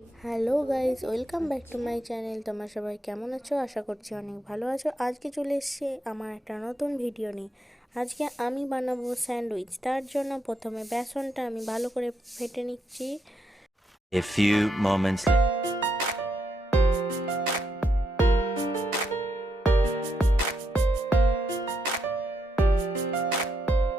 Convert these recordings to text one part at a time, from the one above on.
Hello guys welcome back to my channel. তোমরা সবাই কেমন আছো? আশা করছি অনেক ভালো আছো। আজকে চলে এসছে আমার একটা নতুন ভিডিও নিয়ে। আজকে আমি বানাবো স্যান্ডউইচ। তার জন্য প্রথমে বেসনটা আমি ভালো করে ফেটে নিচ্ছি। A few moments later.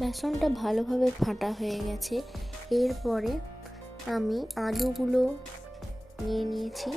বেসনটা ভালোভাবে ফাটা হয়ে গেছে। এরপরে আমি আলুগুলো নিয়ে নিয়েছি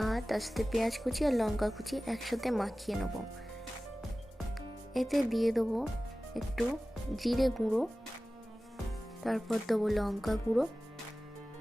আর তার সাথে পেঁয়াজ কুচি আর লঙ্কা কুচি একসাথে মাখিয়ে নেব। এতে দিয়ে দেবো একটু জিরে গুঁড়ো, তারপর দেবো লঙ্কা গুঁড়ো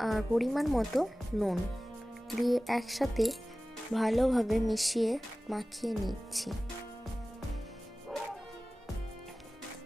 আর পরিমাণ মতো নুন দিয়ে একসাথে ভালোভাবে মিশিয়ে মাখিয়ে নিচ্ছি।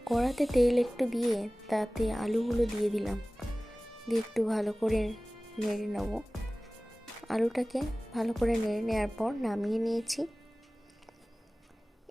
কড়াতে তেল একটু দিয়ে তাতে আলুগুলো দিয়ে দিলাম। দিয়ে একটু ভালো করে নেড়ে নেব। আলুটাকে ভালো করে নেড়ে নেওয়ার পর নামিয়ে নিয়েছি।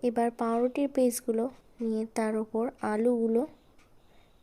এবার পাউরুটির পেস্টগুলো নিয়ে তার ওপর আলুগুলো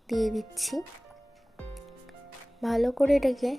দিয়ে দিচ্ছি। ভালো করে এটাকে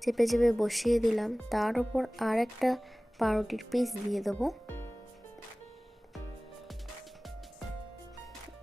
চেপে চেপে বসিয়ে দিলাম। তার ওপর আর একটা পাউরুটির পিস দিয়ে দেবো।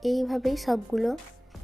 এইভাবেই সবগুলো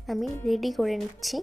আমি রেডি করে নিচ্ছি।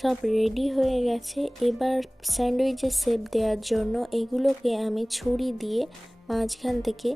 সব রেডি হয়ে গেছে। এবার স্যান্ডউইচের শেপ দেওয়ার জন্য এগুলোকে আমি ছুরি দিয়ে মাঝখান থেকে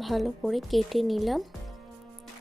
ভালো করে কেটে নিলাম।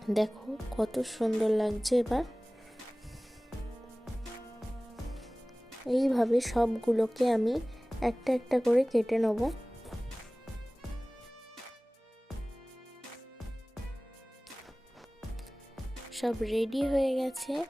দেখো কত সুন্দর লাগছে এবার। এইভাবে সবগুলোকে আমি একটা একটা করে কেটে নেব। সব রেডি হয়ে গেছে।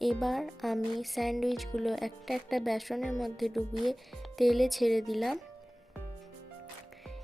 এবার আমি স্যান্ডউইচগুলো একটা একটা বেসনের মধ্যে ডুবিয়ে তেলে ছেড়ে দিলাম।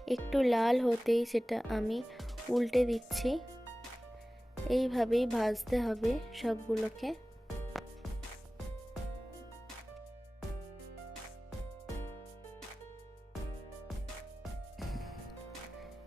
একটু লাল হতেই সেটা আমি উল্টে দিচ্ছি। এইভাবেই ভাজতে হবে সবগুলোকে।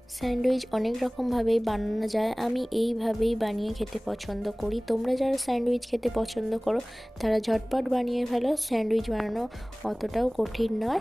স্যান্ডউইচ অনেক রকমভাবেই বানানো যায়। আমি এইভাবেই বানিয়ে খেতে পছন্দ করি। তোমরা যারা স্যান্ডউইচ খেতে পছন্দ করো, তারা ঝটপট বানিয়ে ফেলো। স্যান্ডউইচ বানানো অতটাও কঠিন নয়।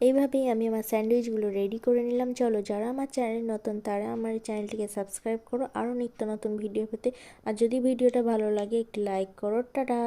এইভাবেই আমি আমার স্যান্ডউইচগুলো রেডি করে নিলাম। চলো যারা আমার চ্যানেল নতুন, তারা আমার চ্যানেলটিকে সাবস্ক্রাইব করো। আরও নিত্য নতুন ভিডিও পেতে। আর যদি ভিডিওটা ভালো লাগে, একটি লাইক করো। টাটা!